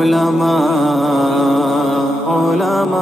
ओलमा ओलमा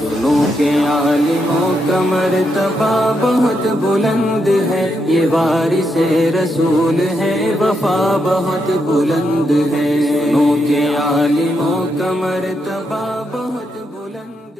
सुनो के आलिमों का मरतबा बहुत बुलंद है। ये वारिस रसूल है, वफा बहुत बुलंद है। सुनो के आलिमों का मरतबा बहुत बुलंद